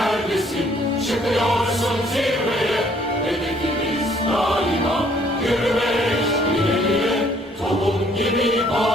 neredesin? Çıkıyorsun zirveye, hedefimiz daima yürümek ileriye, tohum gibi bağ.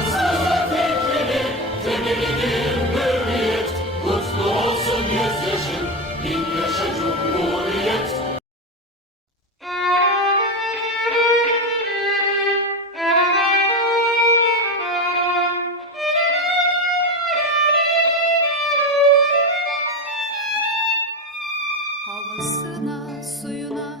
Havasına, suyuna,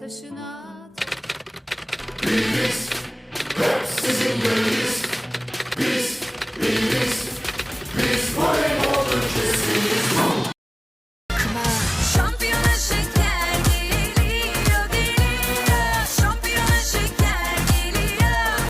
taşına, Şampiyona şeker geliyor geliyor Şampiyona şeker geliyor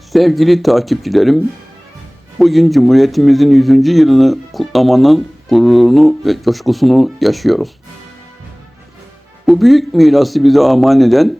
Sevgili takipçilerim, bugün Cumhuriyetimizin 100. yılını kutlamanın gururunu ve coşkusunu yaşıyoruz. Bu büyük mirası bize armağan eden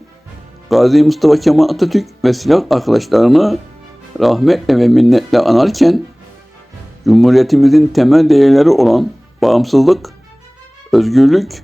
Gazi Mustafa Kemal Atatürk ve silah arkadaşlarını rahmetle ve minnetle anarken Cumhuriyetimizin temel değerleri olan bağımsızlık, özgürlük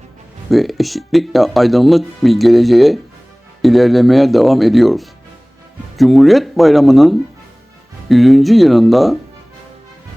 ve eşitlikle aydınlık bir geleceğe ilerlemeye devam ediyoruz. Cumhuriyet Bayramı'nın 100. yılında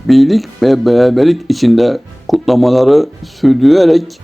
birlik ve beraberlik içinde kutlamaları sürdürerek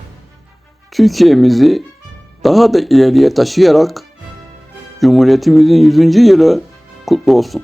Türkiye'mizi daha da ileriye taşıyarak Cumhuriyetimizin 100. yılı kutlu olsun.